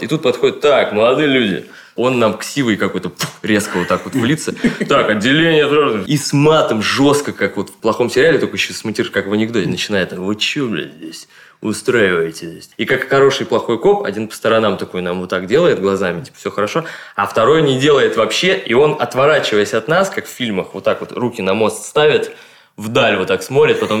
И тут подходит, так, молодые люди, он нам ксивый какой-то резко вот так вот в лица. Так, отделение. И с матом жестко, как вот в плохом сериале, только еще смонтируешь, как в анекдоте, начинает. Вы че, блядь, здесь устраиваете здесь? И как хороший плохой коп, один по сторонам такой нам вот так делает глазами, типа, все хорошо, а второй не делает вообще, и он, отворачиваясь от нас, как в фильмах, вот так вот руки на мост ставит, вдаль вот так смотрит, потом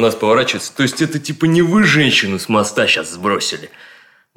нас поворачивается. То есть это типа не вы женщину с моста сейчас сбросили.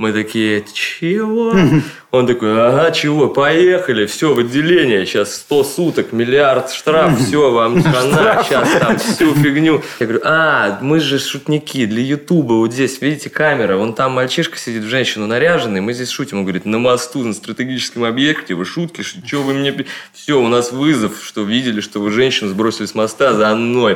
Мы такие, чего? Он такой, ага, чего, поехали, все, в отделение, сейчас 100 суток, миллиард штраф, все, вам хана, сейчас там всю фигню. Я говорю, а, мы же шутники для Ютуба, вот здесь, видите, камера, вон там мальчишка сидит в женщину наряженный, мы здесь шутим. Он говорит, на мосту, на стратегическом объекте, вы шутки, что вы мне... Все, у нас вызов, что видели, что вы женщину сбросили с моста, за мной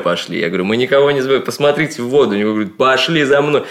пошли. Я говорю, мы никого не забываем, посмотрите в воду. У него говорит, пошли за мной.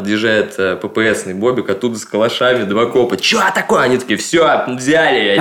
Подъезжает э, ППСный Бобик, оттуда с калашами, два копа. Чё такое? Они такие, все, взяли.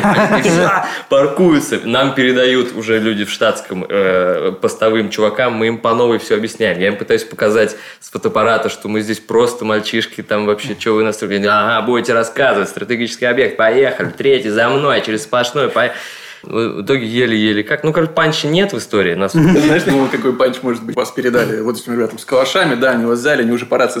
Все, паркуются. Нам передают уже люди в штатском э, постовым чувакам, мы им по новой все объясняем. Я им пытаюсь показать с фотоаппарата, что мы здесь просто мальчишки, там вообще, что вы настроили? Ага, будете рассказывать, стратегический объект, поехали, третий за мной, через сплошной, поехали. В итоге еле-еле как. Ну, короче, панча нет в истории. Нас... Знаешь, ну, какой панч может быть? Вас передали вот этим ребятам с калашами, да, они вас взяли, они уже по рации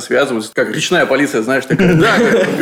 связываются. Как речная полиция, знаешь, такая, да,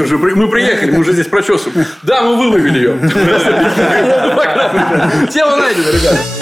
уже мы приехали, мы уже здесь прочесываем. Да, мы выловили ее. Тело найдено, ребята.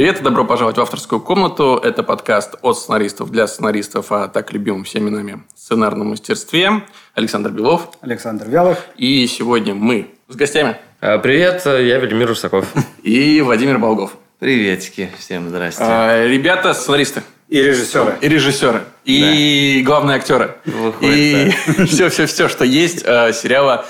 Привет и добро пожаловать в авторскую комнату. Это подкаст от сценаристов для сценаристов о так любимом всеми нами сценарном мастерстве. Александр Белов. Александр Вялов. И сегодня мы с гостями. А, привет, я Велимир Русаков. И Владимир Болгов. Приветики, всем здрасте. А, ребята, сценаристы. И режиссеры. И режиссеры. И да. главные актеры. Выходит, и все-все-все, что есть а, сериала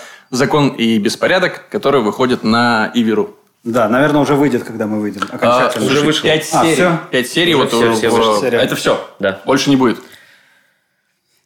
«Закон и беспорядок», который выходит на Иверу. Да, наверное, уже выйдет, когда мы выйдем. Окончательно. А, уже вышло. Пять а, серий. Все? Пять серий. Уже вот все, все в... Это все. Да. Больше не будет.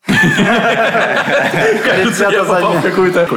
Кажется, я попал в какую-то...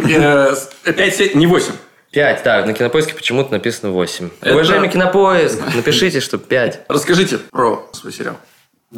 Э, пять серий, не восемь. Пять, да, на кинопоиске почему-то написано 8. Это... Уважаемый кинопоиск, напишите, что 5. Расскажите про свой сериал.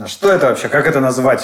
Что это вообще? Как это назвать?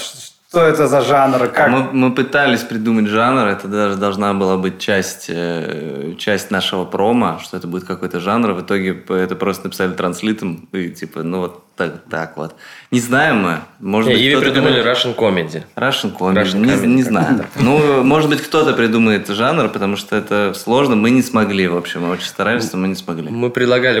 Что это за жанр? Как? Мы, мы пытались придумать жанр. Это даже должна была быть часть, э, часть нашего промо, что это будет какой-то жанр. В итоге это просто написали транслитом. И типа, ну вот так, так вот. Не знаем мы. Может не, быть, Иви придумали думает... Russian Comedy. Russian Comedy. Russian не, comedy. не знаю. Ну, может быть, кто-то придумает жанр, потому что это сложно. Мы не смогли, в общем. Мы очень старались, но мы не смогли. Мы предлагали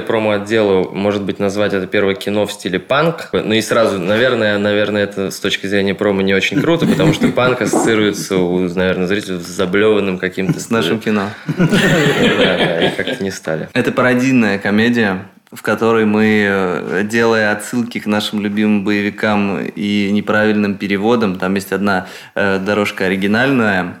промо-отделу, может быть, назвать это первое кино в стиле панк. Ну и сразу, наверное, наверное, это с точки зрения промо не очень круто, потому что панк ассоциируется у, наверное, зрителей с заблеванным каким-то... С нашим кино. Да, да, и как-то не стали. Это пародийная комедия в которой мы, э, делая отсылки к нашим любимым боевикам и неправильным переводам, там есть одна э, дорожка оригинальная,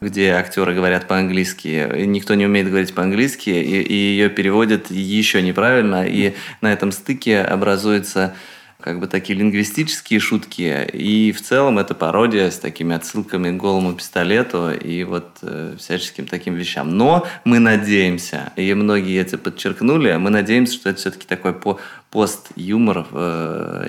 где актеры говорят по-английски, никто не умеет говорить по-английски, и, и ее переводят еще неправильно, и на этом стыке образуется как бы такие лингвистические шутки, и в целом это пародия с такими отсылками к голому пистолету и вот э, всяческим таким вещам. Но мы надеемся, и многие это подчеркнули, мы надеемся, что это все-таки такой по пост-юмор э,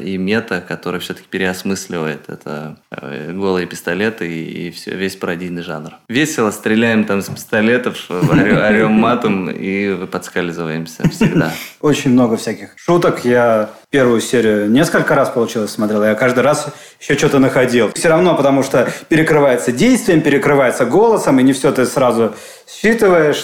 и мета, который все-таки переосмысливает это э, голые пистолеты и, и все, весь пародийный жанр. Весело стреляем там с пистолетов, орем матом и подскальзываемся всегда. Очень много всяких шуток. Я первую серию несколько раз получилось смотрел, я каждый раз еще что-то находил. Все равно, потому что перекрывается действием, перекрывается голосом, и не все ты сразу считываешь,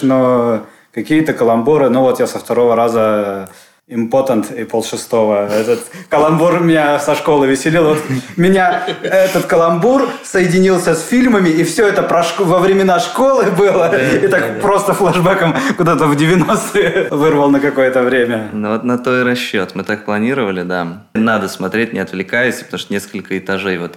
но какие-то каламбуры. Ну вот я со второго раза импотент и полшестого. Этот каламбур меня со школы веселил. Вот меня этот каламбур соединился с фильмами, и все это про шко... во времена школы было. И так просто флэшбэком куда-то в 90-е вырвал на какое-то время. Ну вот на то и расчет. Мы так планировали, да. Надо смотреть, не отвлекаясь, потому что несколько этажей вот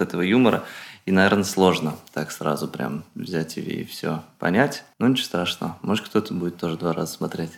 этого юмора. И, наверное, сложно так сразу прям взять и все понять. Но ничего страшного. Может, кто-то будет тоже два раза смотреть.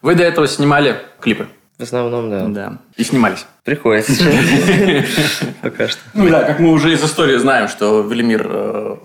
Вы до этого снимали клипы? В основном, да. Да. И снимались. Приходится. Пока что. Ну да, как мы уже из истории знаем, что Велимир... Э,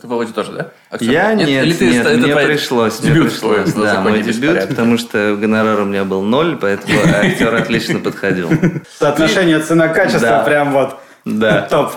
ты, Володя, тоже, да? Я нет, нет, мне пришлось. Дебют твой. Да, мой дебют, потому что гонорар у меня был ноль, поэтому актер отлично подходил. Соотношение цена-качество прям вот Да. Топ.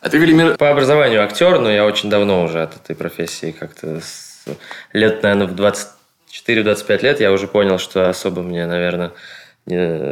А ты, Велимир, По образованию актер, но я очень давно уже от этой профессии как-то с лет, наверное, в 24-25 лет я уже понял, что особо мне, наверное,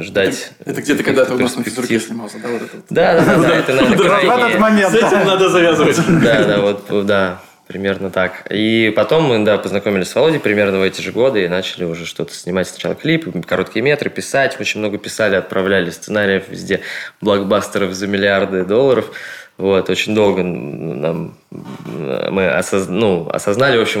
ждать. это где-то когда-то у нас на физруке снимался, да, вот это вот. Да, да, да, да, это, наверное, В этот крайне- момент. С этим надо завязывать. Да, да, вот, да, примерно так. И потом мы, да, познакомились с Володей примерно в эти же годы и начали уже что-то снимать. Сначала клипы, короткие метры, писать. Очень много писали, отправляли сценариев везде, блокбастеров за миллиарды долларов. Вот, очень долго нам э, мы осоз- ну, осознали, в общем,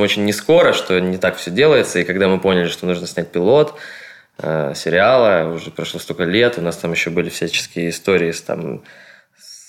очень не скоро, что не так все делается. И когда мы поняли, что нужно снять пилот, э, сериала, уже прошло столько лет, у нас там еще были всяческие истории с там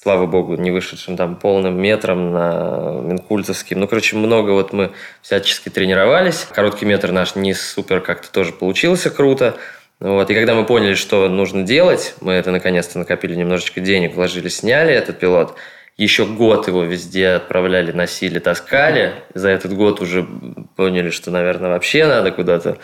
слава богу, не вышедшим там полным метром на Минкультовским. Ну, короче, много вот мы всячески тренировались. Короткий метр наш не супер как-то тоже получился круто. Вот. И когда мы поняли, что нужно делать, мы это наконец-то накопили немножечко денег, вложили, сняли этот пилот. Еще год его везде отправляли, носили, таскали. За этот год уже поняли, что, наверное, вообще надо куда-то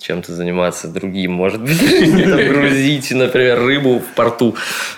чем-то заниматься другим, может быть, грузить, например, рыбу в порту.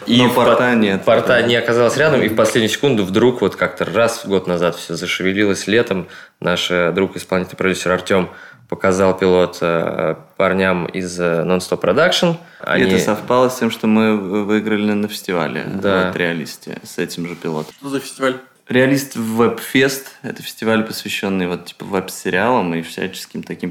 Но в порта пор- нет. Порта не оказалось рядом, и в последнюю секунду вдруг вот как-то раз год назад все зашевелилось летом. Наш э, друг, исполнительный продюсер Артем показал пилот э, парням из э, Non-Stop Production. И Они- это совпало с тем, что мы выиграли на фестивале Да. в Реалисте с этим же пилотом. Что за фестиваль? Реалист Вебфест – это фестиваль, посвященный вот типа веб-сериалам и всяческим таким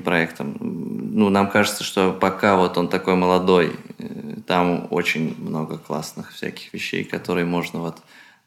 проектам. Ну, нам кажется, что пока вот он такой молодой, э, там очень много классных всяких вещей, которые можно вот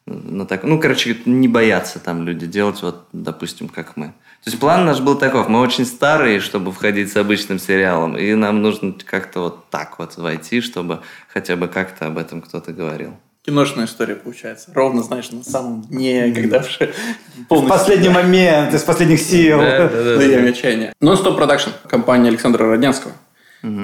на так, ну, короче, не бояться там люди делать, вот, допустим, как мы. То есть план наш был таков, мы очень старые, чтобы входить с обычным сериалом, и нам нужно как-то вот так вот войти, чтобы хотя бы как-то об этом кто-то говорил. Киношная история получается. Ровно, знаешь, на самом дне, когда уже В полностью... последний момент, из последних сил. Да, да, да, на да. отчаяния. Non-Stop Production, компания Александра Роднянского.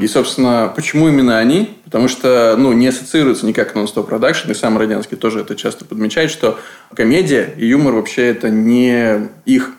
И, собственно, почему именно они? Потому что, ну, не ассоциируется никак Non-Stop Production, и сам Роднянский тоже это часто подмечает, что комедия и юмор вообще это не их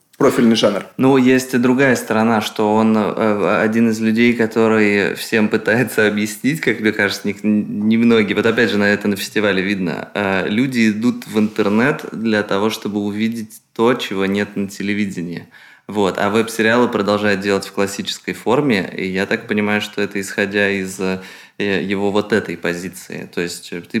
профильный жанр. Ну, есть и другая сторона, что он э, один из людей, который всем пытается объяснить, как мне кажется, не- немногие. Вот опять же, на это на фестивале видно. Э, Люди идут в интернет для того, чтобы увидеть то, чего нет на телевидении. Вот. А веб-сериалы продолжают делать в классической форме, и я так понимаю, что это исходя из э, его вот этой позиции. То есть э, ты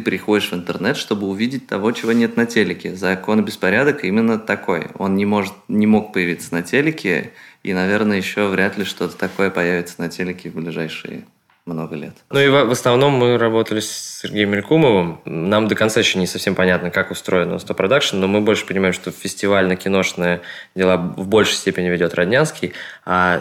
приходишь в интернет, чтобы увидеть того, чего нет на телеке. Закон и беспорядок именно такой. Он не, может, не мог появиться на телеке, и, наверное, еще вряд ли что-то такое появится на телеке в ближайшие много лет. Ну и в, основном мы работали с Сергеем Мелькумовым. Нам до конца еще не совсем понятно, как устроен Non-Stop Production, но мы больше понимаем, что фестивально-киношные дела в большей степени ведет Роднянский, а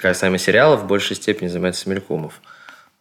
касаемо сериалов в большей степени занимается Мелькумов.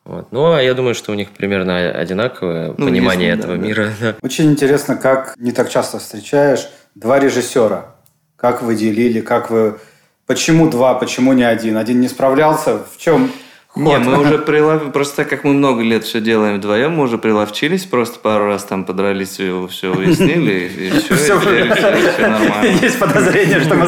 Вот. Ну, а я думаю, что у них примерно одинаковое Ну, понимание есть, этого да, мира. да. Очень интересно, как не так часто встречаешь два режиссера. Как вы делили, как вы... Почему два, почему не один? Один не справлялся? В чем Не, ход? мы уже прилов... Просто так как мы много лет все делаем вдвоем, мы уже приловчились, просто пару раз там подрались, все, все уяснили, и все, Всё. нормально. Есть подозрение, что мы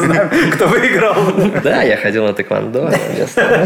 знаем, кто выиграл. Да, я ходил на тэквондо.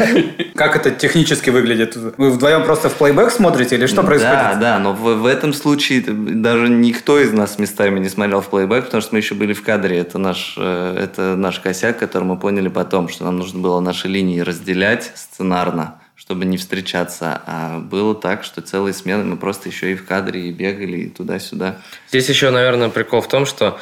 Как это технически выглядит? Вы вдвоем просто в плейбэк смотрите или что Да, происходит? да, но в, в этом случае даже никто из нас местами не смотрел в плейбэк, потому что мы еще были в кадре. Это наш, э, это наш косяк, который мы поняли потом, что нам нужно было наши линии разделять сценарно, чтобы не встречаться. А было так, что целые смены мы просто еще и в кадре, и бегали, и туда-сюда. Здесь еще, наверное, прикол в том, что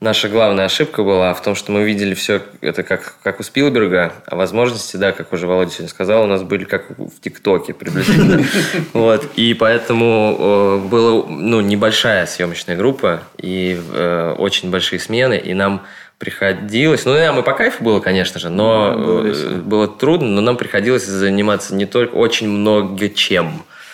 наша главная ошибка была в том, что мы видели все это как, как у Спилберга, а возможности, да, как уже Володя сегодня сказал, у нас были как в ТикТоке приблизительно. Вот. И поэтому э, была ну, небольшая съемочная группа и э, очень большие смены, и нам приходилось, ну, нам и по кайфу было, конечно же, но Было э, весело. было трудно, но нам приходилось заниматься не только очень много чем.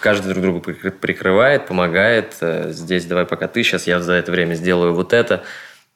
Каждый друг друга прикры- прикрывает, помогает. Э, Здесь давай пока ты, сейчас я за это время сделаю вот это.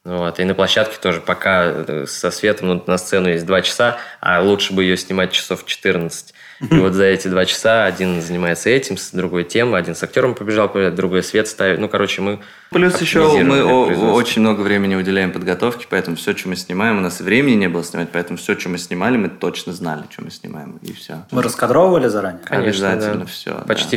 Вот. И на площадке тоже пока э, со светом ну, на сцену есть два часа, а лучше бы ее снимать часов 14. И вот за эти два часа один занимается этим, с другой тем, один с актером побежал, другой свет ставит. Ну, короче, мы Плюс еще мы очень много времени уделяем подготовке, поэтому все, что мы снимаем, у нас и времени не было снимать, поэтому все, что мы снимали, мы точно знали, что мы снимаем, и все. Вы раскадровывали заранее? Конечно, Обязательно да. все. Почти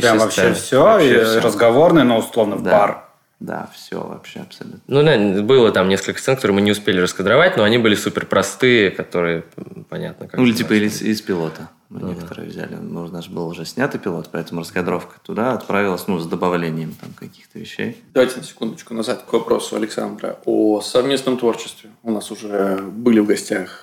Прям все вообще сцены. все, Вообще и всё. разговорный, но условно в Да. бар. Да, все вообще абсолютно. Ну да, было там несколько сцен, которые мы не успели раскадровать, но они были супер простые, которые понятно как. Ну, или типа из, из пилота. Мы некоторые взяли. Ну, у нас был уже снятый пилот, поэтому раскадровка туда отправилась, ну, с добавлением там каких-то вещей. Давайте на секундочку назад к вопросу Александра о совместном творчестве. У нас уже были в гостях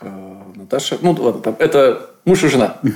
э, Наташа. Ну, ладно, там, это муж и жена.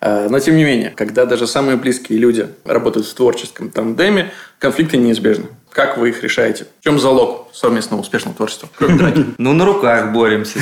Э, Но, тем не менее, когда даже самые близкие люди работают в творческом тандеме, конфликты неизбежны. Как вы их решаете? В чем залог совместного успешного творчества? Ну, на руках боремся.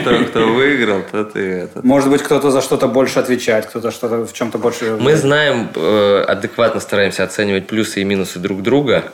Кто, кто выиграл, тот и этот. Может быть, кто-то за что-то больше отвечает, кто-то что-то в чем-то больше... Мы знаем, э, адекватно стараемся оценивать плюсы и минусы друг друга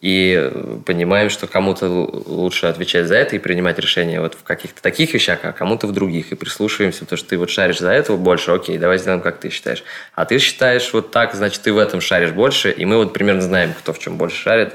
и э, понимаем, что кому-то лучше отвечать за это и принимать решения вот в каких-то таких вещах, а кому-то в других. И прислушиваемся, потому что ты вот шаришь за этого больше, окей, давай сделаем, как ты считаешь. А ты считаешь вот так, значит, ты в этом шаришь больше, и мы вот примерно знаем, кто в чем больше шарит.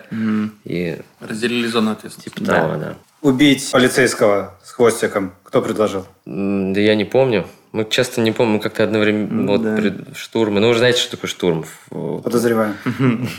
И Разделили зону ответственности. типа того, да. Убить полицейского с хвостиком. Кто предложил? Да я не помню. Мы часто не помним, мы как-то одновременно вот да. пред- штурмы. Ну, вы же знаете, что такое штурм. Вот, Подозреваем.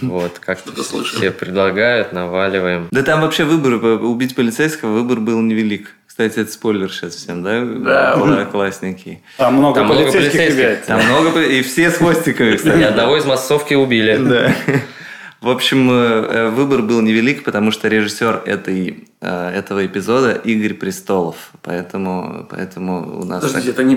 Вот, как-то все предлагают, наваливаем. Да там вообще выбор, э, убить полицейского, выбор был невелик. Кстати, это спойлер сейчас всем, да? Да, классненький. Там много Там много полицейских полицейских. ребят. Там много, и все с хвостиками, кстати. одного из массовки убили. Да. В общем, э, э, выбор был невелик, потому что режиссер этой, э, этого эпизода Игорь Престолов. Поэтому, поэтому у нас... Подождите, так- это не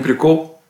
прикол?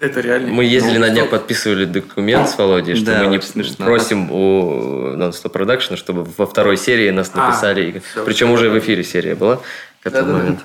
Это реально? Мы ездили Ну, на днях, подписывали документ с Володей, что Да, мы не смешно. просим у Non-Stop Production, чтобы во второй серии нас А, написали. всё, Причем всё, уже в да. эфире серия была к этому Да-да-да. моменту.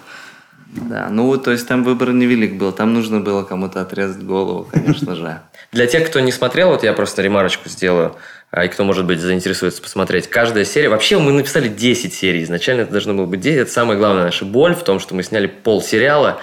Да, ну, то есть там выбор невелик был. Там нужно было кому-то отрезать голову, конечно же. Для тех, кто не смотрел, вот я просто ремарочку сделаю, а, и кто, может быть, заинтересуется посмотреть. Каждая серия... Вообще, мы написали 10 серий. Изначально это должно было быть 10. Это самая главная наша боль в том, что мы сняли пол сериала,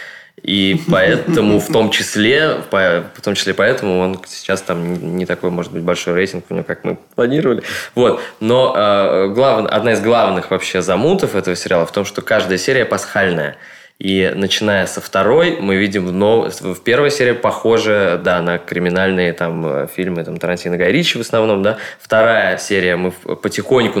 и поэтому в том числе, в том числе поэтому он сейчас там не такой, может быть, большой рейтинг у него, как мы планировали. Вот. Но э, глав- одна из главных вообще замутов этого сериала в том, что каждая серия пасхальная. И начиная со второй, мы видим в, нов- в первой серии похоже, да, на криминальные там э, фильмы там Тарантино Гай Ричи в основном, да. Вторая серия мы потихоньку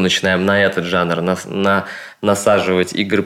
начинаем на этот жанр нас- на, насаживать Игры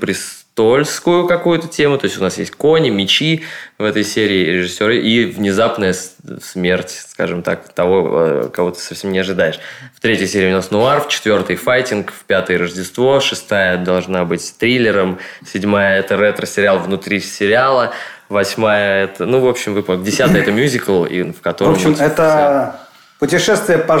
престольскую какую-то тему, то есть у нас есть кони, мечи в этой серии режиссеры и внезапная смерть, скажем так, того, э, кого ты совсем не ожидаешь. В третьей серии у нас нуар, в четвертой файтинг, в пятой Рождество, шестая должна быть триллером, седьмая это ретро-сериал внутри сериала, восьмая это, ну, в общем, вы десятая это мюзикл, и в В котором... общем, вот это путешествие по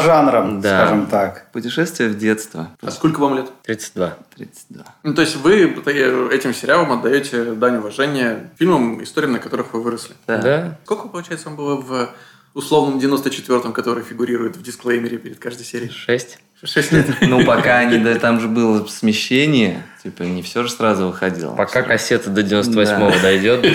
жанрам, Да. скажем так. Путешествие в детство. А сколько вам лет? 32. 32. Ну, то есть вы э, этим сериалам отдаете дань уважения фильмам, историям, на которых вы выросли. Да. Сколько, получается, вам было в условном 94-м, который фигурирует в дисклеймере перед каждой серией? Шесть. Шесть лет. Ну, пока они, да, там же было смещение, типа, не все же сразу выходило. Пока кассета до 98-го дойдет до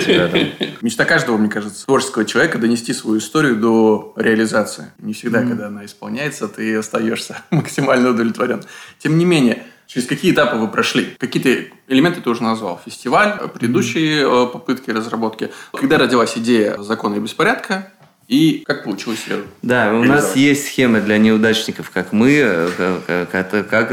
тебя там. Мечта каждого, мне кажется, творческого человека донести свою историю до реализации. Не всегда, когда она исполняется, ты остаешься максимально удовлетворен. Тем не менее, через какие этапы вы прошли? Какие-то элементы ты уже назвал. Фестиваль, предыдущие э, попытки разработки. Когда родилась идея закона и беспорядка, и как получилось ее Да, у нас есть схема для неудачников, как мы, э, как, как- как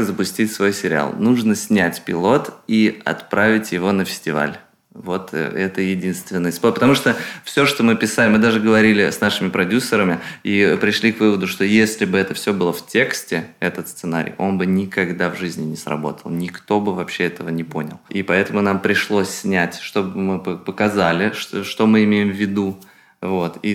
запустить свой сериал. Нужно снять пилот и отправить его на фестиваль. Вот э, это единственный способ. Потому что все, что мы писали, мы даже говорили с нашими продюсерами и пришли к выводу, что если бы это все было в тексте, этот сценарий, он бы никогда в жизни не сработал. Никто бы вообще этого не понял. И поэтому нам пришлось снять, чтобы мы показали, что, что мы имеем в виду. Вот. И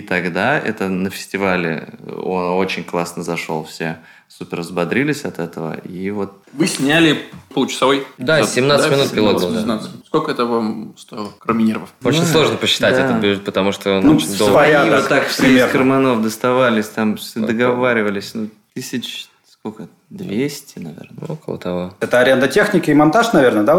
тогда это на фестивале он очень классно зашел. Все супер взбодрились от этого. И вот Вы сняли получасовой. Да, эпизод, 17 минут пилот был, да. 17. Сколько это вам стоило, кроме нервов? Очень Ну, сложно посчитать да. этот бюджет, потому что он Ну, очень долго. своя- вот так все из примерно. карманов доставались, там договаривались. Ну, тысяч, сколько? 200, наверное. Ну, около того. Это аренда техники и монтаж, наверное, да, в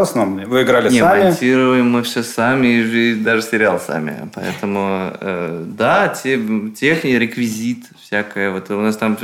основном? Вы играли Не, сами? монтируем мы все сами, и и даже сериал сами. Поэтому, э, да, те, техника, реквизит, всякое. Вот у нас там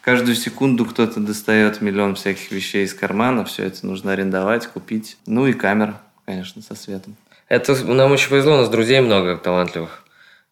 каждую секунду кто-то достает миллион всяких вещей из кармана. Все это нужно арендовать, купить. Ну и камера, конечно, со светом. Это нам очень повезло, у нас друзей много талантливых.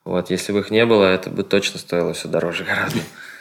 Вот, если бы их не было, это бы точно стоило все дороже гораздо.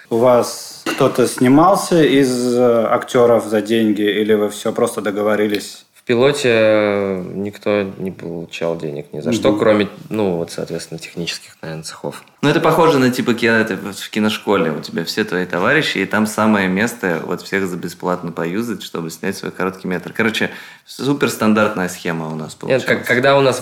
У вас кто-то снимался из э, актеров за деньги, или вы все просто договорились? В пилоте э, никто не получал денег ни за что, кроме, ну, вот, соответственно, технических, наверное, цехов. Ну, это похоже на типа кино, ты в киношколе. У тебя все твои товарищи, и там самое место вот всех за бесплатно поюзать, чтобы снять свой короткий метр. Короче, супер стандартная схема у нас Нет, получилась. как- когда у нас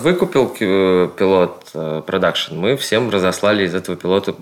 выкупил э, пилот э, продакшн, мы всем разослали из этого пилота,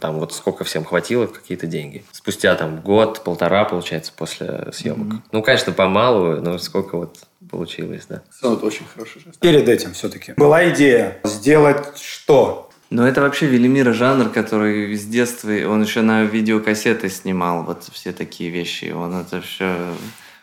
там вот сколько всем хватило, какие-то деньги. Спустя там год, полтора, получается, после съемок. Ну, конечно, помалу, но сколько вот получилось, да. Это очень хороший жест. Перед этим все-таки. Была идея сделать что? Но это вообще Велимира жанр, который с детства, он еще на видеокассеты снимал вот все такие вещи. Он это все...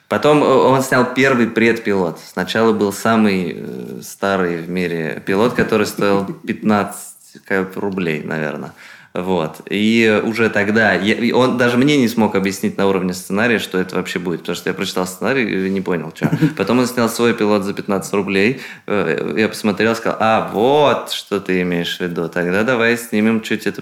Потом он снял первый предпилот. Сначала был самый э, старый в мире пилот, который стоил 15 как, рублей, наверное. Вот. И уже тогда, я- он даже мне не смог объяснить на уровне сценария, что это вообще будет, потому что я прочитал сценарий и не понял, что. Потом он снял свой пилот за 15 рублей, Э, я посмотрел, сказал, а, вот что ты имеешь в виду, тогда давай снимем чуть это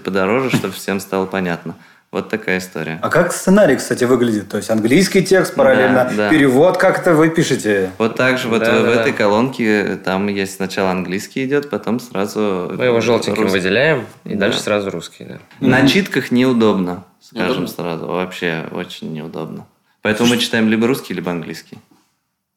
подороже, чтобы всем стало понятно. Вот такая история. А как сценарий, кстати, выглядит? То есть английский текст параллельно, Да, да. перевод как-то вы пишете? Вот так же вот Да, в, в да, этой да. колонке там есть сначала английский идет, потом сразу... Мы его желтеньким русский. выделяем, и Да. дальше сразу русский, да. На читках неудобно, скажем Неудобно? сразу. Вообще очень неудобно. Поэтому мы читаем либо русский, либо английский.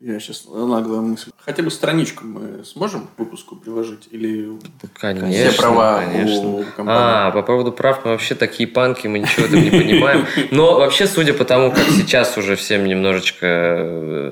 Я сейчас наглая мысль. Хотя бы страничку мы сможем к выпуску приложить? Или Конечно. все права конечно. у компании? А, по поводу прав, мы вообще такие панки, мы ничего этого не понимаем. Но вообще, судя по тому, как сейчас уже всем немножечко, э,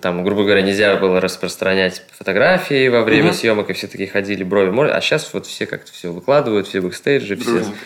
там, грубо говоря, нельзя было распространять фотографии во время Мгм. съемок, и все такие ходили брови, а сейчас вот все как-то все выкладывают, все бэкстейджи, все. Дружненько.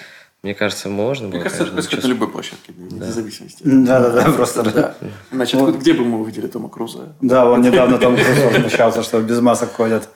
Мне кажется, можно Мне было. кажется, это происходит на любой площадке, вне зависимости. Да-да-да, просто... Да. Значит, Вот. где бы мы увидели Тома Круза? Да, он недавно там возмущался, что без масок ходят.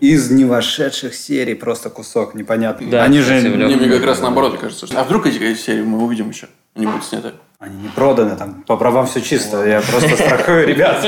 Из не вошедших серий просто кусок непонятный. Да, Они же Мне, мне как раз да. наоборот кажется, что... А вдруг эти, эти серии мы увидим еще? Они будут сняты. они не проданы, там по правам все чисто. Я просто страхую ребят.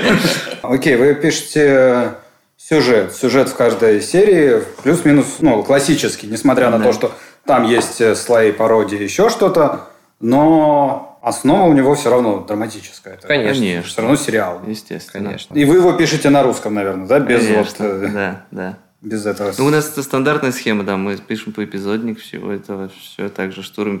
Окей, вы пишете сюжет. Сюжет в каждой серии плюс-минус ну, классический, несмотря на то, что там есть э, слои пародии, еще что-то, но основа у него все равно драматическая. Это Конечно. Конечно. Все равно сериал. Естественно. Конечно. И вы его пишете на русском, наверное, да? Без вот Конечно. э, Да, да. Без этого. Ну, у нас это стандартная схема, да, мы пишем по эпизодник всего этого, все так же штурмом,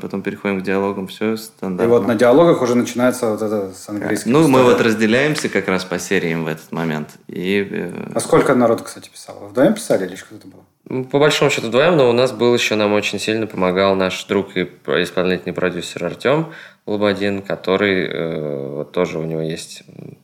потом переходим к диалогам, все И стандартно. вот на диалогах уже начинается вот это с английским. Ну, мы вот разделяемся как раз по сериям в этот момент. И э, А сколько народ, кстати, писал? Вы вдвоем писали или еще кто-то был? Ну, По большому счету вдвоем, но у нас был еще, нам очень сильно помогал наш друг и исполнительный продюсер Артем Лободин, который э, вот тоже у него есть м,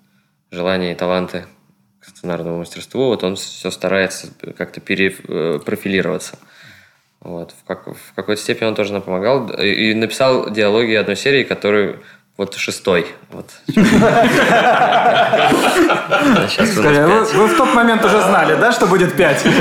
желание и таланты сценарному мастерству. Вот он все старается как-то перепрофилироваться. Вот. В, как- в какой-то степени он тоже нам помогал. И, и написал диалоги одной серии, которую вот шестой. Вот. Пять. вы в тот момент уже знали, да, что будет 5?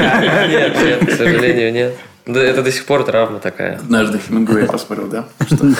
Нет, нет, к сожалению, нет. Да, это до сих пор травма такая. Однажды Хемингуэй посмотрел, да? Что?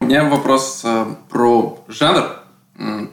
У меня вопрос э, про жанр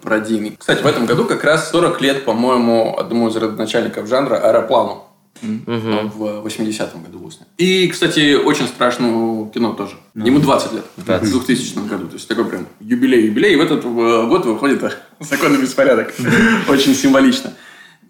пародийный. Кстати, в этом году как раз 40 лет, по-моему, одному из родоначальников жанра аэроплану. Он В 80-м году снят. И, кстати, очень страшному кино тоже. Ему 20 лет. В 2000 году. То есть такой прям юбилей-юбилей. И в этот год выходит э, «Законный беспорядок». Очень символично.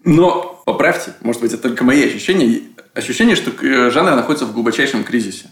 Но, поправьте, может быть, это только мои ощущения. Ощущение, что э, жанр находится в глубочайшем кризисе.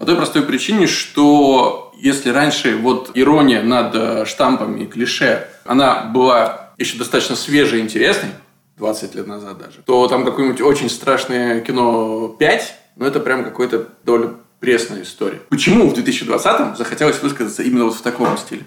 По той простой причине, что если раньше вот ирония над э, штампами и клише, она была еще достаточно свежей и интересной, 20 лет назад даже, то там какое-нибудь очень страшное кино 5, ну это прям какой-то довольно пресная история. Почему в 2020-м захотелось высказаться именно вот в таком стиле?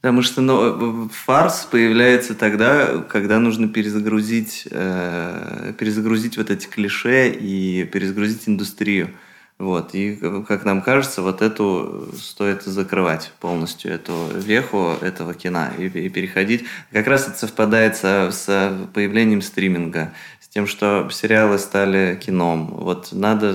Потому что ну, фарс появляется тогда, когда нужно перезагрузить, э, перезагрузить вот эти клише и перезагрузить индустрию. Вот. И, как нам кажется, вот эту стоит закрывать полностью, эту веху этого кино и, и переходить. Как раз это совпадает со, с появлением стриминга, с тем, что сериалы стали кином. Вот надо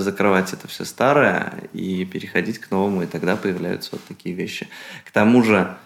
закрывать это все старое и переходить к новому, и тогда появляются вот такие вещи. К тому же,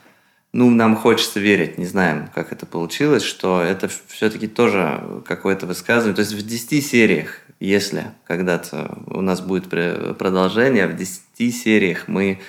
ну, нам хочется верить, не знаем, как это получилось, что это все-таки тоже какое-то высказывание. То есть в 10 сериях если когда-то у нас будет продолжение, в 10 сериях мы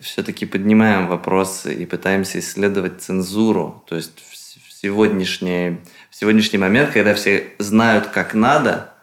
все-таки поднимаем вопросы и пытаемся исследовать цензуру. То есть в сегодняшний, в сегодняшний момент, когда все знают, как надо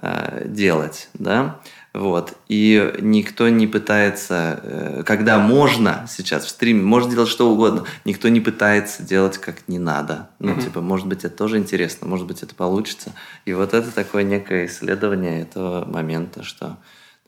э, делать, да, вот. И никто не пытается, э, когда можно сейчас в стриме, можно делать что угодно, никто не пытается делать как не надо. Ну, mm-hmm. типа, может быть, это тоже интересно, может быть, это получится. И вот это такое некое исследование этого момента, что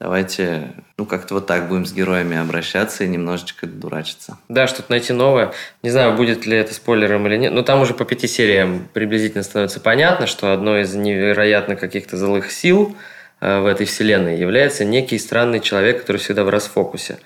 давайте, ну, как-то вот так будем с героями обращаться и немножечко дурачиться. Да, что-то найти новое. Не знаю, будет ли это спойлером или нет. Но там уже по пяти сериям приблизительно становится понятно, что одно из невероятно каких-то злых сил – в этой вселенной является некий странный человек, который всегда в расфокусе.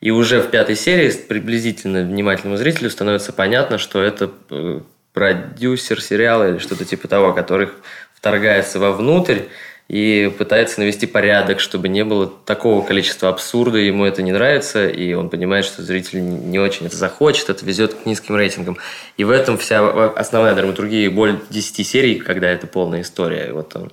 И уже в пятой серии приблизительно внимательному зрителю становится понятно, что это э, продюсер сериала или что-то типа того, который вторгается вовнутрь и пытается навести порядок, чтобы не было такого количества абсурда, ему это не нравится, и он понимает, что зритель не очень это захочет, это везет к низким рейтингам. И в этом вся основная драматургия и боль 10 серий, когда это полная история. Вот он Э,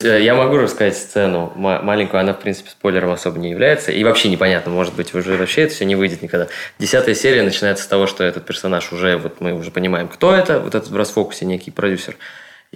я могу рассказать сцену маленькую, она, в принципе, спойлером особо не является. И вообще непонятно, может быть, уже вообще это все не выйдет никогда. Десятая серия начинается с того, что этот персонаж уже, вот мы уже понимаем, кто это, вот этот в расфокусе некий продюсер.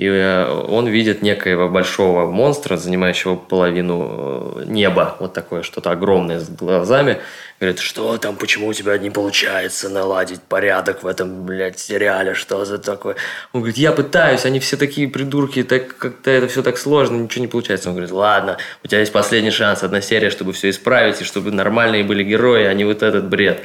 И э, он видит некоего большого монстра, занимающего половину э, неба, вот такое что-то огромное с глазами. Говорит, что там, почему у тебя не получается наладить порядок в этом, блядь, сериале, что за такое? Он говорит, я пытаюсь, они все такие придурки, так как-то это все так сложно, ничего не получается. Он говорит, ладно, у тебя есть последний шанс, одна серия, чтобы все исправить, и чтобы нормальные были герои, а не вот этот бред.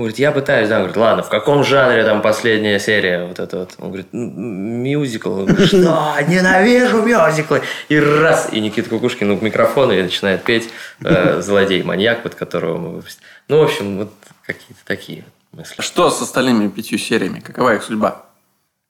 Он говорит, я пытаюсь, да. Он говорит, ладно, в каком жанре там последняя серия? Вот это вот. Он говорит, мюзикл. Он говорит, что? Ненавижу мюзиклы. И раз, и Никита Кукушкин ну, к микрофону и начинает петь э, «Злодей-маньяк», под которого мы выпустили. Ну, в общем, вот какие-то такие мысли. Что с остальными пятью сериями? Какова их судьба?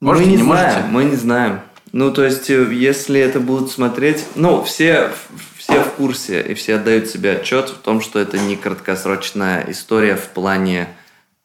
Можете, мы не, не знаем, можете? мы не знаем. Ну, то есть, э, если это будут смотреть... Ну, все все в курсе и все отдают себе отчет в том, что это не краткосрочная история в плане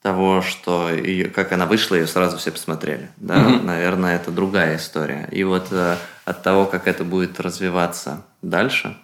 того, что ее, как она вышла, ее сразу все посмотрели. Да? Mm-hmm. Наверное, это другая история. И вот э, от того, как это будет развиваться дальше,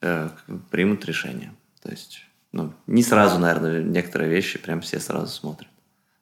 э, примут решение. То есть, ну, не сразу, наверное, некоторые вещи прям все сразу смотрят.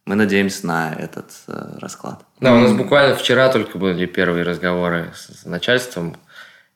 Мы надеемся на этот э, расклад. Да, у нас буквально вчера только были первые разговоры с начальством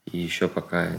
и еще пока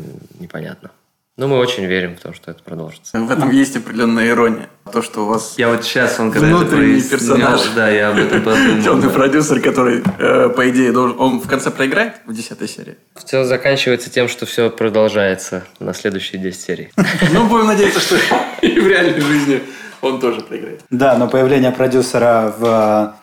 непонятно. Но мы очень верим в то, что это продолжится. В этом есть определенная ирония. То, что у вас я вот сейчас он когда внутренний это персонаж. Да, я об этом подумал. Темный продюсер, который, э, по идее, должен... Он в конце проиграет в десятой серии? Все заканчивается тем, что все продолжается на следующие 10 серий. Ну, будем надеяться, что и в реальной жизни он тоже проиграет. Да, но появление продюсера в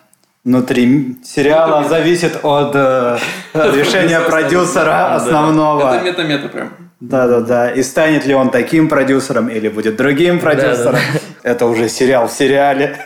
внутри сериала зависит от э, решения продюсера основного. Это мета-мета прям. Да-да-да. И станет ли он таким продюсером или будет другим продюсером. Это уже сериал в сериале.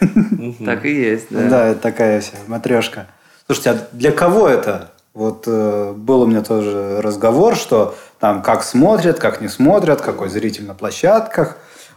Так и есть, да. Да, это такая вся матрешка. Слушайте, а для кого это? Вот э, был у меня тоже разговор, что там как смотрят, как не смотрят, какой зритель на площадках.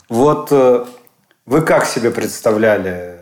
Вот э, вы как себе представляли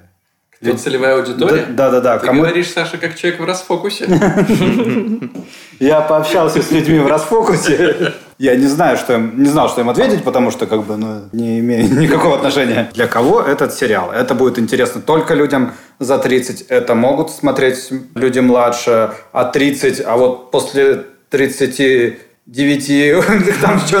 Тут целевая аудитория? Да, да, да. Ты Кому... говоришь, Саша, как человек в расфокусе. Я пообщался с людьми в расфокусе. Я не знаю, что им, не знал, что им ответить, потому что как бы ну, не имею никакого отношения. Для кого этот сериал? Это будет интересно только людям за 30. Это могут смотреть люди младше от 30, а вот после 30 девяти, там что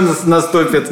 наступит.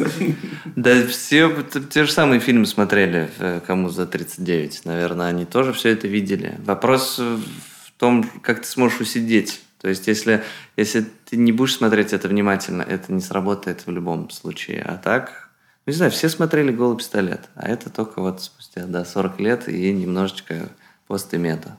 Да все те же самые фильмы смотрели, кому за 39. Наверное, они тоже все это видели. Вопрос в том, как ты сможешь усидеть. То есть, если, если ты не будешь смотреть это внимательно, это не сработает в любом случае. А так, ну, не знаю, все смотрели «Голый пистолет», а это только вот спустя да, 40 лет и немножечко пост и мета.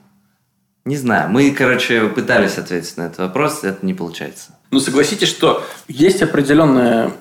Не знаю. Мы, короче, пытались ответить на этот вопрос, это не получается. Ну, согласитесь, что есть определенные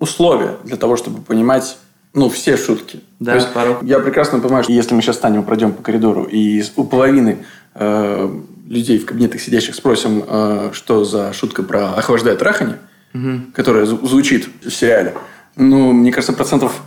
условия для того, чтобы понимать ну, все шутки. Да, То есть, пару. Я прекрасно понимаю, что если мы сейчас станем, пройдем по коридору, и у половины э, людей в кабинетах сидящих спросим, э, что за шутка про охлаждает трахание, угу. которая звучит в сериале, ну, мне кажется, процентов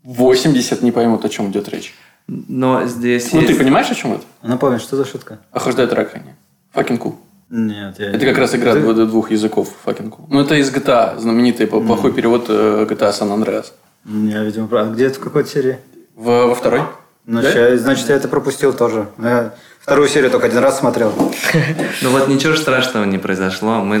80 не поймут, о чем идет речь. Но здесь Ну, есть... ты понимаешь, о чем это? Напомню, что за шутка? Охлаждает трахание. Fucking cool. Нет, я Это не- как раз игра Ты- двух языков, fucking cool. Ну, это из GTA, знаменитый по- плохой перевод GTA San Andreas. Я, видимо, прав. Где это в какой серии? В- во второй? Ну, Да? ща- значит, я это пропустил тоже. Я вторую серию только один раз смотрел. Ну вот ничего страшного не произошло. Мы,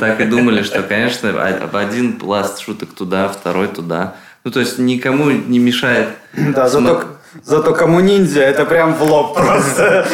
так и думали, что, конечно, один пласт шуток туда, второй туда. Ну, то есть никому не мешает. Да, зато, зато кому ниндзя, это прям в лоб просто.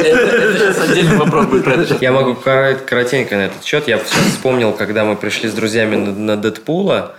Я могу кор- коротенько на этот счет. Я сейчас вспомнил, когда мы пришли с друзьями на, на Дэдпула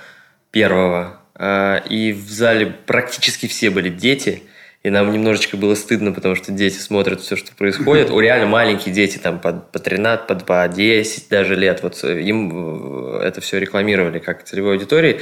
первого, э, и в зале практически все были дети, и нам немножечко было стыдно, потому что дети смотрят все, что происходит. У реально маленькие дети, там по, по 13, по, по 10 даже лет, вот э, им э, это все рекламировали как целевой аудитории.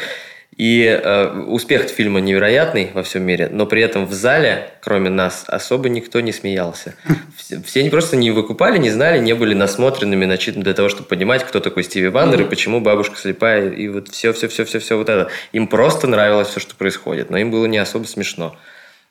И э, успех фильма невероятный во всем мире, но при этом в зале, кроме нас, особо никто не смеялся. Все, все они просто не выкупали, не знали, не были насмотренными, начитаны для того, чтобы понимать, кто такой Стиви Вандер и почему бабушка слепая, и вот все, все, все, все, все вот это. Им просто нравилось все, что происходит, но им было не особо смешно.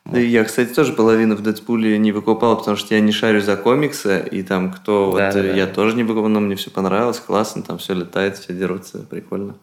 Да я, кстати, тоже половину в Дэдпуле не выкупал, потому что я не шарю за комиксы, и там кто... Да, вот, да, э, да. Я тоже не выкупал, но мне все понравилось, классно, там все летает, все дерутся, прикольно.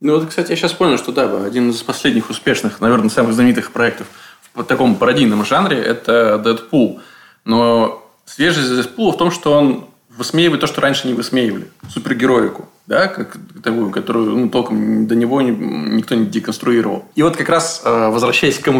Ну вот, кстати, я сейчас понял, что да, один из последних успешных, наверное, самых знаменитых проектов в таком пародийном жанре – это Дэдпул. Но свежесть Дэдпула в том, что он высмеивает то, что раньше не высмеивали. Супергероику, да, как такую, которую ну, толком до него не- никто не деконструировал. И вот как раз, э, возвращаясь к а,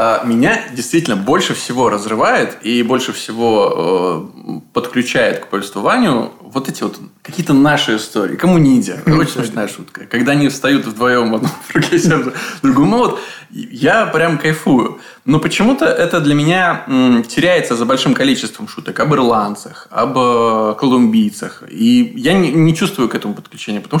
Меня действительно больше всего разрывает и больше всего э, подключает к повествованию вот эти вот какие-то наши истории. Кому ниндзя? Очень смешная шутка. Когда они встают вдвоем в сержа, в другом. Ну вот, я прям кайфую. Но почему-то это для меня теряется за большим количеством шуток об ирландцах, об э, колумбийцах. И я не, не чувствую к этому подключения, потому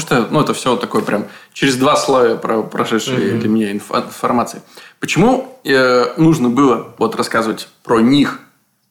что ну, это все такое прям через два слоя про- прошедшие для меня инфо- информации. Почему э, нужно было вот рассказывать про них,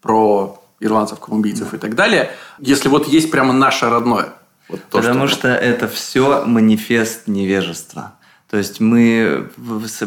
про ирландцев, колумбийцев и так далее, если вот есть прямо наше родное? Вот то, Потому что это все манифест невежества. То есть мы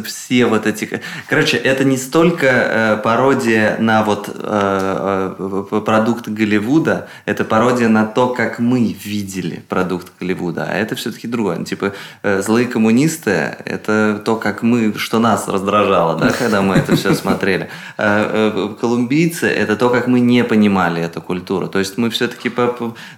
все вот эти... Короче, это не столько э, пародия на вот э, э, продукт Голливуда, это пародия на то, как мы видели продукт Голливуда. А это все-таки другое. Ну, Типа э, злые коммунисты – это то, как мы, что нас раздражало, да, когда мы это все смотрели. А, э, Колумбийцы – это то, как мы не понимали эту культуру. То есть мы все-таки...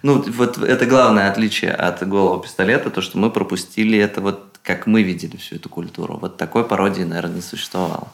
Ну, вот это главное отличие от голого пистолета, то, что мы пропустили это вот как мы видели всю эту культуру. Вот такой пародии, наверное, не существовало.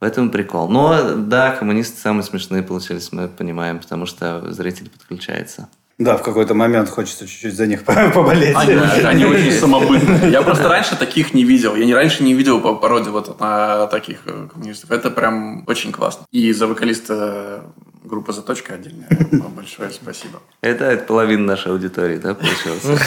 В этом прикол. Но да, коммунисты самые смешные получились, мы понимаем, потому что зритель подключается. Да, в какой-то момент хочется чуть-чуть за них поболеть. Они, они очень самобытные. Я просто раньше таких не видел. Я не раньше не видел по пародии вот на таких э, коммунистов. Это прям очень классно. И за вокалиста группы «Заточка» отдельное вам большое спасибо. Это, это половина нашей аудитории, да, получилось?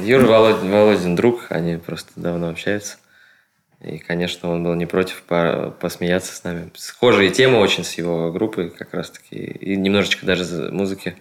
Юра Володин, Володин друг, они просто давно общаются. И, конечно, он был не против по- посмеяться с нами. Схожие темы очень с его группой как раз-таки. И немножечко даже музыки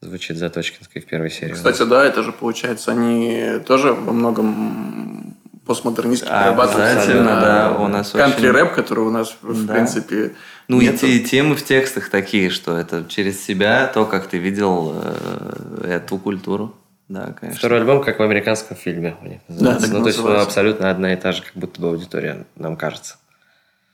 звучит Заточкинской в первой серии. Кстати, да, это же получается, они тоже во многом постмодернистски перерабатывают Обязательно, именно да, у нас кантри-рэп, который у нас, в Да. принципе, Ну и нету. те- темы в текстах такие, что это через себя, то, как ты видел э, эту культуру. Да, конечно. Второй альбом, как в американском фильме у них называется. так ну, то есть ну, абсолютно одна и та же, как будто бы аудитория, нам кажется.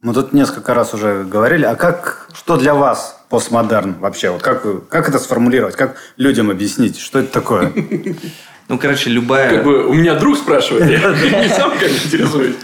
Мы тут несколько раз уже говорили, а как, что для вас постмодерн вообще? Вот как, вы- как это сформулировать? Как людям объяснить, что это такое? Ну, короче, любая... Как бы у меня друг спрашивает, я не сам как интересуюсь.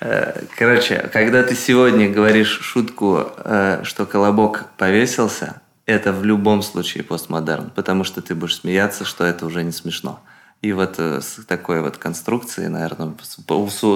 Э, Короче, когда ты сегодня говоришь шутку, э, что колобок повесился, это в любом случае постмодерн, потому что ты будешь смеяться, что это уже не смешно. И вот э, с такой вот конструкцией, наверное,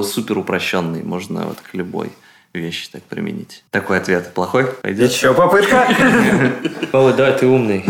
супер упрощенной, можно вот к любой вещи так применить. Такой ответ плохой? Пойдет? Еще попытка? Володя, давай ты умный.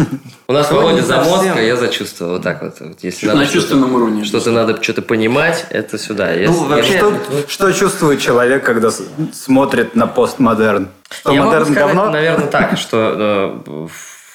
У нас Володя за мозг, а я за чувство. Вот так вот. Если На чувственном уровне. Что-то надо что-то понимать, это сюда. Если- Ну, вообще- Что, что чувствует человек, когда смотрит на постмодерн? Что Я могу модерн сказать, говно? наверное, так, что э,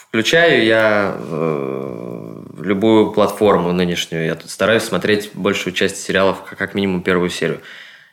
включаю я э, любую платформу нынешнюю. Я тут стараюсь смотреть большую часть сериалов, как минимум первую серию.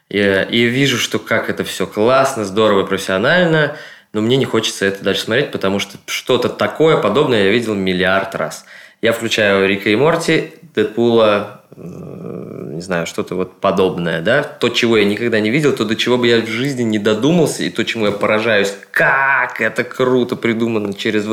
И, вижу, что как это все классно, здорово профессионально, но мне не хочется это дальше смотреть, потому что что-то такое подобное я видел миллиард раз. Я включаю Рика и Морти, Дэдпула, не знаю, что-то вот подобное, да, то, чего я никогда не видел, то, до чего бы я в жизни не додумался, и то, чему я поражаюсь, как это круто придумано через...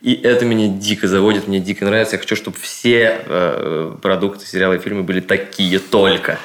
И это меня дико заводит, мне дико нравится. Я хочу, чтобы все э, продукты, сериалы и фильмы были такие только.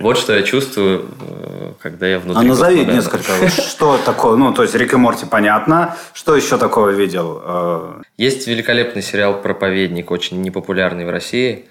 Вот что я чувствую, э, когда я внутри... А назови попадаю. несколько, что такое, ну, то есть Рик и Морти понятно, что еще такого видел? Э, Есть великолепный сериал «Проповедник», очень непопулярный в России.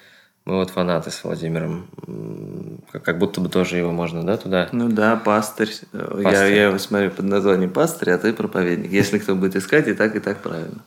Мы вот фанаты с Владимиром. Как, будто бы тоже его можно, да, туда? Ну да, пастырь. Я, Пастырь. я его смотрю под названием пастырь, а ты проповедник. Если кто будет искать, и так, и так правильно.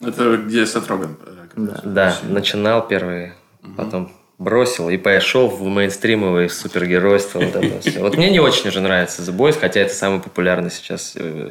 Это где Сет Роген. э, Да, начинал первый, потом бросил и пошел в мейнстримовое супергеройство. Вот, это всё. вот мне не очень уже нравится The Boys, хотя это самый популярный сейчас, э,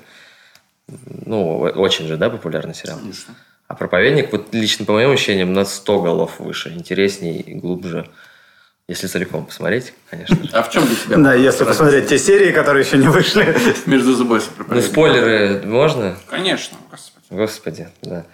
ну, очень же, да, популярный сериал. Конечно. А проповедник, вот лично по моим ощущениям, на 100 голов выше, интересней и глубже. Если целиком посмотреть, конечно же. А в чем для тебя? Да, если посмотреть те серии, которые еще не вышли. Между зубой Ну, спойлеры можно? Конечно, господи. Господи, да.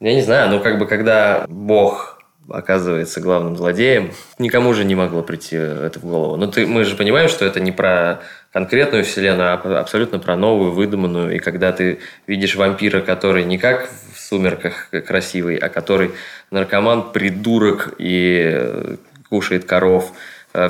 Я не знаю, ну как бы когда Бог оказывается главным злодеем, никому же не могло прийти это в голову. Но ты, мы же понимаем, что это не про конкретную вселенную, а абсолютно про новую, выдуманную. И когда ты видишь вампира, который не как в «Сумерках» красивый, а который наркоман, придурок и э, кушает коров,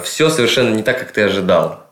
все совершенно не так, как ты ожидал.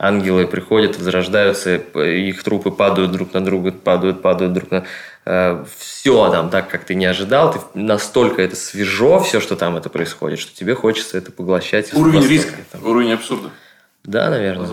Ангелы приходят, возрождаются, их трупы падают друг на друга, падают, падают друг на... Все там так, как ты не ожидал. Ты настолько это свежо, все, что там это происходит, что тебе хочется это поглощать. Уровень риска, там. уровень абсурда. Да, наверное.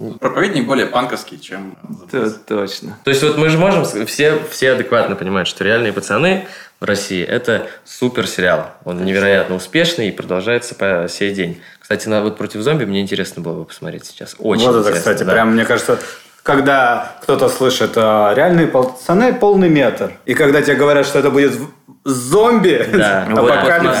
Проповедник более панковский, чем... Т- Точно. То есть вот мы же можем, все, все адекватно понимают, что «Реальные пацаны» в России – это супер сериал. Он невероятно успешный и продолжается по сей день. Кстати, на вот «Против зомби» мне интересно было бы посмотреть сейчас. Очень вот это, кстати, да. прям, мне кажется, когда кто-то слышит э, реальные пацаны, полный метр. И когда тебе говорят, что это будет в- зомби, Да, Вот апокалипсис.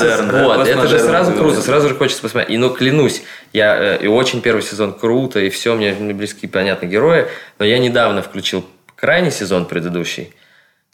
постмодерн, да, Вот, это же сразу круто, сразу же хочется посмотреть. И ну клянусь, я э, и очень первый сезон круто, и все, мне мне близки, понятно, герои, но я недавно включил крайний сезон предыдущий,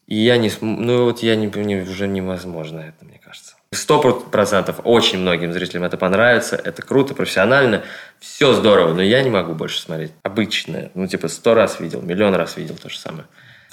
и я не, ну вот я не, не- уже невозможно это, мне кажется. Сто процентов очень многим зрителям это понравится, это круто, профессионально, все здорово, но я не могу больше смотреть. Обычное, ну типа сто раз видел, миллион раз видел то же самое.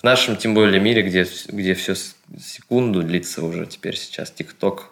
В нашем, тем более, мире, где, где все секунду длится уже теперь сейчас, ТикТок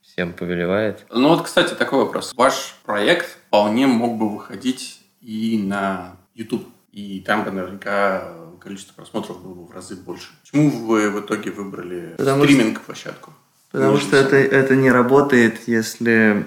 всем повелевает. Ну вот, кстати, такой вопрос. Ваш проект вполне мог бы выходить и на YouTube. И там бы наверняка количество просмотров было бы в разы больше. Почему вы в итоге выбрали стриминг-площадку? Потому что это, это не работает, если,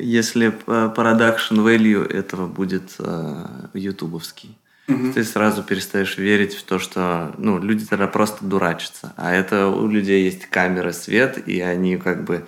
если э, продакшн value этого будет э, ютубовский. Ты сразу перестаешь верить в то, что ну, люди тогда просто дурачатся. А это у людей есть камера, свет, и они как бы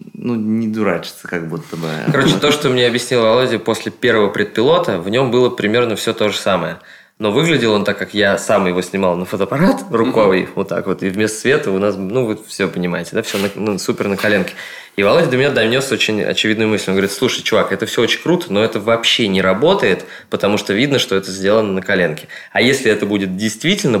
ну, не дурачатся, как будто бы. Короче, то, что мне объяснил Володя после первого предпилота, в нем было примерно все то же самое. Но выглядел он так, как я сам его снимал на фотоаппарат рукой, вот так вот, и вместо света у нас, ну, вы все понимаете, да, все ну, супер на коленке. И Володя до меня донес очень очевидную мысль. Он говорит, слушай, чувак, это все очень круто, но это вообще не работает, потому что видно, что это сделано на коленке. А если это будет действительно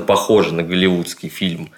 похоже на голливудский фильм,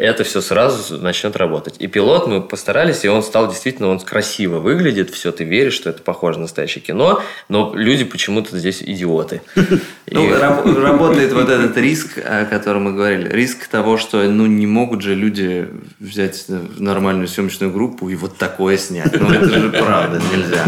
это все сразу начнет работать. И пилот мы постарались, и он стал действительно, он красиво выглядит, все, ты веришь, что это похоже на настоящее кино, но люди почему-то здесь идиоты. Ну, раб- работает вот этот риск, о котором мы говорили. Риск того, что ну, не могут же люди взять нормальную съемочную группу и вот такое снять. Ну, это же правда нельзя.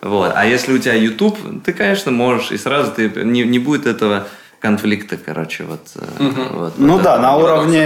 Вот. А если у тебя YouTube, ты, конечно, можешь, и сразу ты не, не будет этого конфликта, короче, вот. э, вот- Ну вот да, на уровне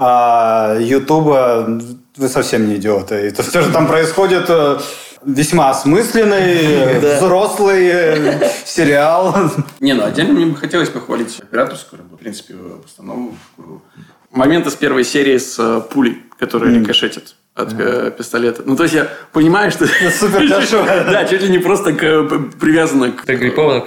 а, Ютуба вы совсем не идиоты. И то, что же там происходит, э, весьма осмысленный, взрослый э, сериал. Не, ну отдельно мне бы хотелось похвалить операторскую работу, в принципе, постановку. Моменты с первой серии с э, пулей, которые рикошетят от э, пистолета. Ну, то есть я понимаю, что... Супер дешево. Да, чуть ли не просто к- привязано к... Ты грипован к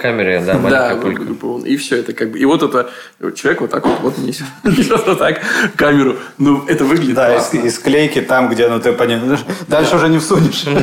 камере, да, Да, маленькая пулька. гриппон. и все это как бы. И вот это человек вот так вот, вот несет, вот так камеру. Ну, это выглядит Да, из, классно. из клейки там, где ну ты понимаешь, дальше уже не всунешь.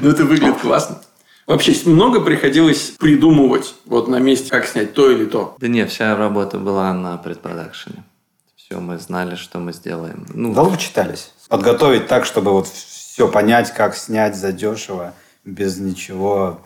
Ну, это выглядит классно. Вообще много приходилось придумывать вот на месте, как снять то или то? Да не, вся работа была на предпродакшене. Все, мы знали, что мы сделаем. Ну, Долго читались? Подготовить так, чтобы вот все понять, как снять задешево, без ничего.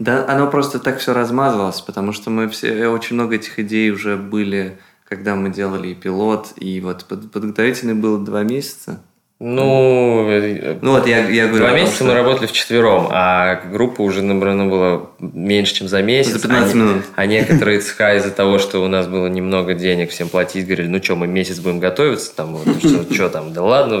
Да, оно просто так все размазывалось, потому что мы все, очень много этих идей уже были, когда мы делали и пилот, и вот под- подготовительный был два месяца. Ну, э, Ну вот я, я говорю Два о том, месяца что- мы работали вчетвером, а группа уже набрана была меньше, чем за месяц. За 15 а, минут. А некоторые цеха из-за того, что у нас было немного денег всем платить, говорили, ну что, мы месяц будем готовиться, там, вот, что, что там, да ладно,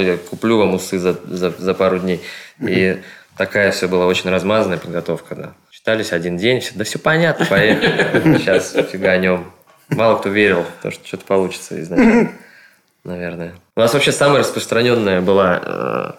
я куплю вам усы за, за, за пару дней. И такая все была очень размазанная подготовка, да. Читались один день, все, да все понятно, поехали, сейчас фиганем. Мало кто верил, в то, что что-то получится изначально наверное. У нас вообще самая распространенная была,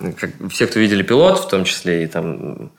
э, как, все, кто видели пилот, в том числе и там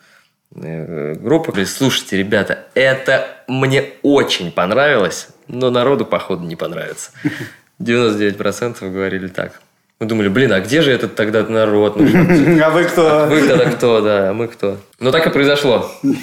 э, группа, говорили, слушайте, ребята, это мне очень понравилось, но народу, походу, не понравится. 99% говорили так. Мы думали, блин, а где же этот тогда народ? Ну, А вы кто? Вы тогда кто, да, а мы кто? Ну, так и произошло. Ну.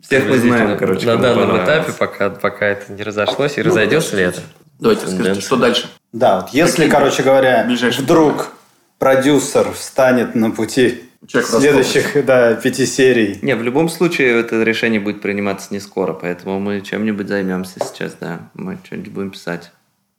Всех мы знаем, короче. На данном этапе, пока, пока это не разошлось, и разойдется ли это? Давайте расскажите, Тенденция. что дальше? Да, вот если, короче говоря, ближайшие вдруг продюсер встанет на пути Человек следующих да, пяти серий, Не, в любом случае это решение будет приниматься не скоро, поэтому мы чем-нибудь займемся сейчас, да. Мы что-нибудь будем писать.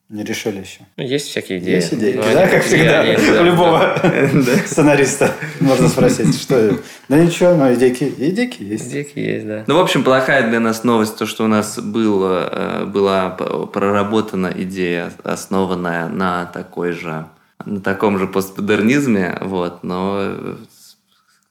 Не решили еще. Ну, есть всякие идеи. Есть идеи, Ну, да, они- как всегда, да, у любого сценариста можно спросить, что... Да ничего, но идейки, идейки есть. Идейки есть, да. Ну, в общем, плохая для нас новость, то, что у нас было, э, была проработана идея, основанная на такой же, на таком же постмодернизме, вот, но, э,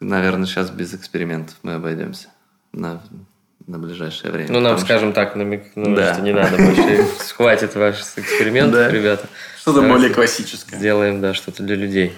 наверное, сейчас без экспериментов мы обойдемся на, на ближайшее время. Ну, нам, потому что- скажем так, намекнули, Да. что не надо больше. Хватит ваших экспериментов, Да. ребята. Что-то более классическое. Сделаем, да, что-то для людей.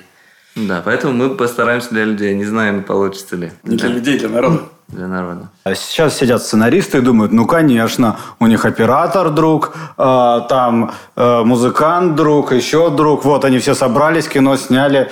Да, поэтому мы постараемся для людей. Не знаем, получится ли. Не для людей, для народа. Для народа. А сейчас сидят сценаристы и думают, ну, конечно, у них оператор друг, э, там э, музыкант друг, еще друг. Вот они все собрались, кино сняли.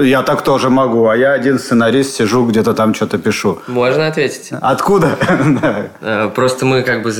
Я так тоже могу, а я один сценарист, сижу где-то там что-то пишу. Можно ответить? Откуда? Да. Э, Просто мы как бы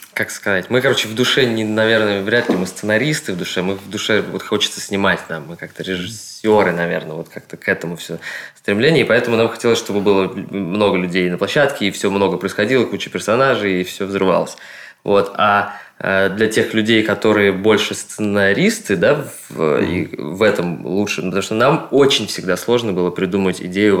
Как сказать? Мы, короче, в душе, не, наверное, вряд ли мы сценаристы в душе. Мы в душе вот хочется снимать нам. Мы как-то режиссеры, наверное, вот как-то к этому все стремление. И поэтому нам хотелось, чтобы было много людей на площадке, и все много происходило, куча персонажей, и все взрывалось. Вот. А э, для тех людей, которые больше сценаристы, да, в, и в этом лучше, потому что нам очень всегда сложно было придумать идею в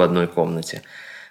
одной комнате.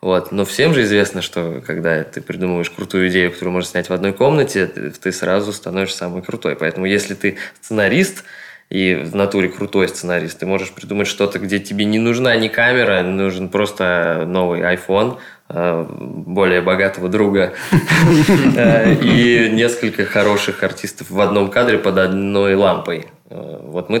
Вот. Но всем же известно, что когда ты придумываешь крутую идею, которую можно снять в одной комнате, ты, сразу становишься самый крутой. Поэтому если ты сценарист, и в натуре крутой сценарист, ты можешь придумать что-то, где тебе не нужна ни камера, нужен просто новый iPhone, э, более богатого друга э, и несколько хороших артистов в одном кадре под одной лампой. Э, Вот мы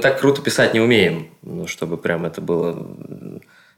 так круто писать не умеем, ну, чтобы прям это было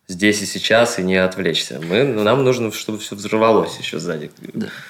здесь и сейчас и не отвлечься. Мы, ну, нам нужно, чтобы все взорвалось еще сзади.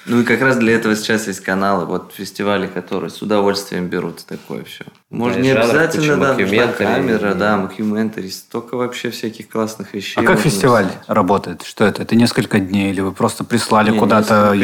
Ну и как раз для этого сейчас есть каналы, вот фестивали, которые с удовольствием берут такое все. Может, Да, не жанр, обязательно, да, нужна камера, и- да, мокюментари, столько вообще всяких классных вещей. А как фестиваль снять. работает? Что это? Это несколько дней? Или вы просто прислали Не, куда-то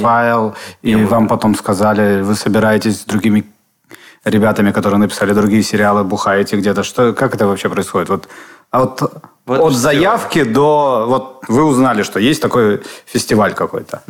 файл, и Не, вам потом сказали, вы собираетесь с другими ребятами, которые написали другие сериалы, бухаете где-то? Что, как это вообще происходит? Вот, а вот, Вот от заявки до... Вот вы узнали, что есть такой фестиваль какой-то.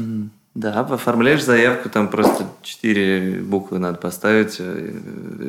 Да, оформляешь заявку, там просто четыре буквы надо поставить, э,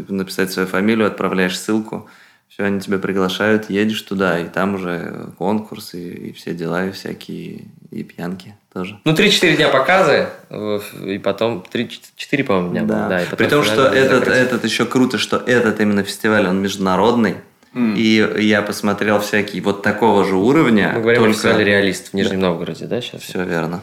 написать свою фамилию, отправляешь ссылку, все, они тебя приглашают, едешь туда, и там уже конкурс, и, и все дела, и всякие, и пьянки тоже. Ну, 3-4 дня показы, э, и потом 3-4, по-моему, дня. Да, и потом При том, что этот, этот еще круто, что этот именно фестиваль, он международный, и я посмотрел всякие вот такого же уровня. Мы говорим о только- фестивале «Реалист» в Нижнем Новгороде, да, сейчас? Все верно.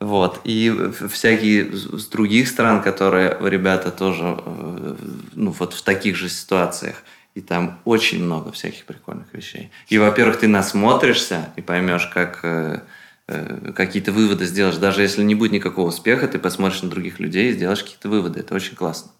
Вот. И всякие с с других стран, которые ребята тоже, э, ну, вот в таких же ситуациях. И там очень много всяких прикольных вещей. И, во-первых, ты насмотришься и поймешь, как э, э, какие-то выводы сделаешь. Даже если не будет никакого успеха, ты посмотришь на других людей и сделаешь какие-то выводы. Это очень классно.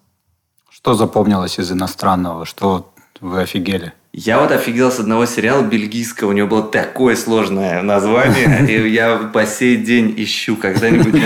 Что запомнилось из иностранного? Что вы офигели? Я вот офигел с одного сериала бельгийского, у него было такое сложное название, и я по сей день ищу, когда-нибудь.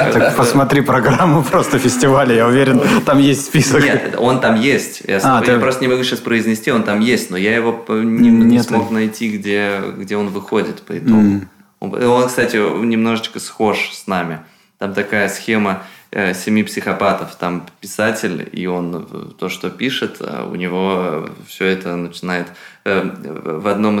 Так посмотри программу просто фестиваля, я уверен, там есть список. Нет, он там есть. Я, А, просто не могу сейчас произнести, он там есть, но я его не, смог найти, где, где он выходит по итогу. Он, кстати, немножечко схож с нами. Там такая схема э, семи психопатов. Там писатель, и он э, то, что пишет, а у него все это начинает... э, В одном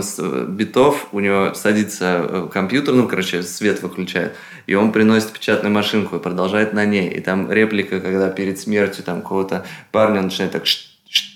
из э, битов у него садится э, компьютер, ну, короче, свет выключает, и он приносит печатную машинку и продолжает на ней. И там реплика, когда перед смертью там какого-то парня начинает так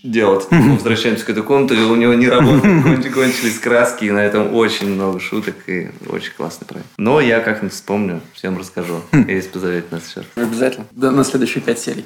делать. Мы возвращаемся к этой комнате, и у него не работают, кон- кончились краски, и на этом очень много шуток, и очень классный проект. Но я как-нибудь вспомню, всем расскажу, если позовете нас еще. Обязательно. Да, на следующие пять серий.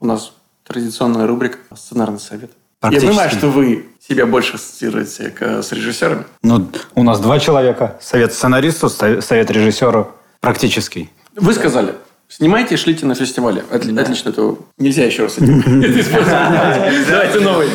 У нас традиционная рубрика «Сценарный совет». Я понимаю, что вы себя больше ассоциируете к- с режиссерами. Ну, у нас два человека. Совет сценаристу, со- совет режиссеру. Практический. Вы сказали, снимайте и шлите на фестивале. Отли- Отлично, это нельзя еще раз. Давайте новый.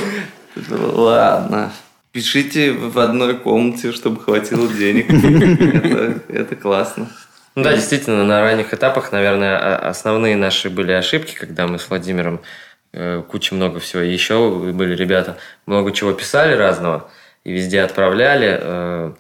Ладно. Пишите в одной комнате, чтобы хватило денег. Это, классно. Ну да, действительно, на ранних этапах, наверное, о- основные наши были ошибки, когда мы с Владимиром э, куча много всего. И еще были ребята, много чего писали разного и везде отправляли. Э,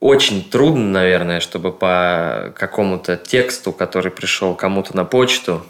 Очень трудно, наверное, чтобы по какому-то тексту, который пришел кому-то на почту,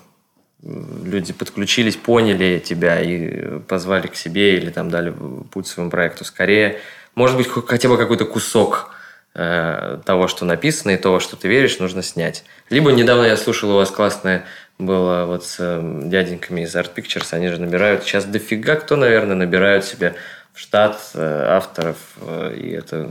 люди подключились, поняли тебя и позвали к себе или там дали путь своему проекту. Скорее, может быть, хо- хотя бы какой-то кусок э, того, что написано, и того, что ты веришь, нужно снять. Либо недавно я слушал у вас классное было вот с э, дяденьками из Art Pictures, они же набирают, сейчас дофига кто, наверное, набирают себе в штат э, авторов, э, и это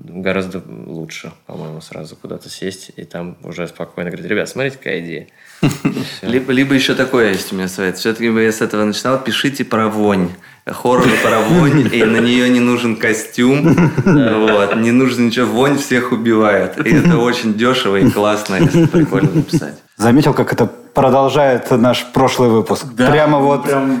гораздо лучше, по-моему, сразу куда-то сесть и там уже спокойно говорить, ребят, смотрите, какая идея. Либо, либо еще такое есть у меня совет. Все-таки бы я с этого начинал. Пишите про вонь. Хоррор про вонь, и на нее не нужен костюм. Вот. Не нужно ничего. Вонь всех убивает. И это очень дешево и классно, если прикольно написать. Заметил, как это продолжает наш прошлый выпуск. Да, Прямо вот... прям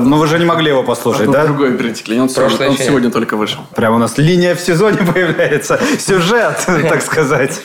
Ну, вы же не могли его послушать, да? Другое перетекли. Он, Прошлое сегодня, он сегодня только вышел. Прямо у нас линия в сезоне появляется. Сюжет, так сказать.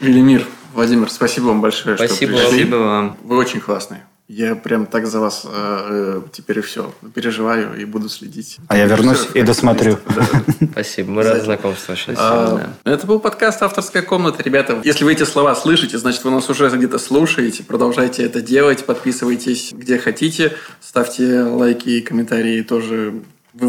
Велимир, Владимир, спасибо вам большое, Спасибо что пришли. Спасибо вам. Вы очень классные. Я прям так за вас э, э, теперь все переживаю и буду следить. А я вернусь Режиссеров, и досмотрю. Да. Спасибо, мы рады знакомству очень. А, Это был подкаст «Авторская комната». Ребята, если вы эти слова слышите, значит, вы нас уже где-то слушаете. Продолжайте это делать, подписывайтесь где хотите, ставьте лайки и комментарии тоже вы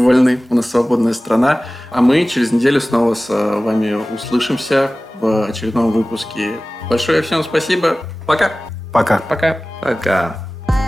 вольны, у нас свободная страна. А мы через неделю снова с э, вами услышимся в очередном выпуске. Большое всем спасибо. Пока! Пока. Пока. Пока.